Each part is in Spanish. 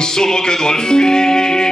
solo quedó al fin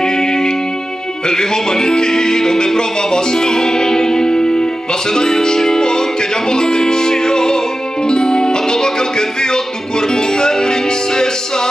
el viejo maniquí donde probabas tú la seda y el chifón que llamó la atención a todo aquel que vio tu cuerpo de princesa.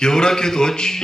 Y ahora quedó allí,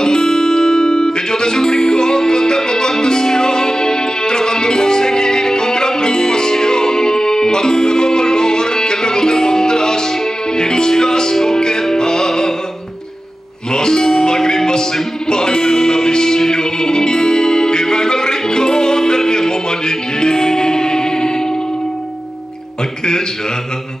Aquella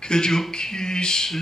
que yo quise.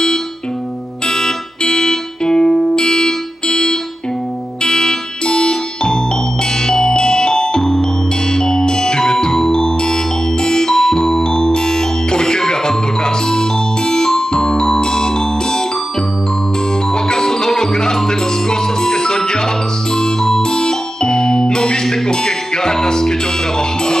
Viste con qué ganas que yo trabajaba,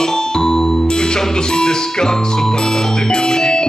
luchando sin descanso para darte mi abrigo?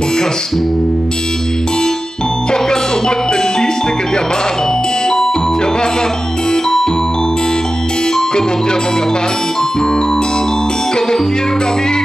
¿O acaso, acaso no entendiste que te amaba? Te amaba como te amo mi amante, como quiero un amigo.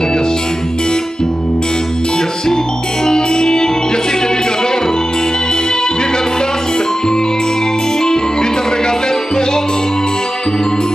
Y así, y así, y así te di y me anulaste, y te regalé todo,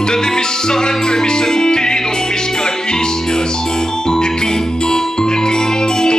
te di mi sangre, mis sentidos, mis caricias, y tú, y tú,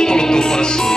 todo lo tomaste,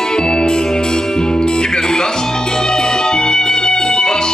y me anulaste, mas,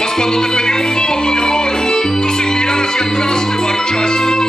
mas cuando te pedí un poco de amor, tú sin mirar hacia atrás te marchaste.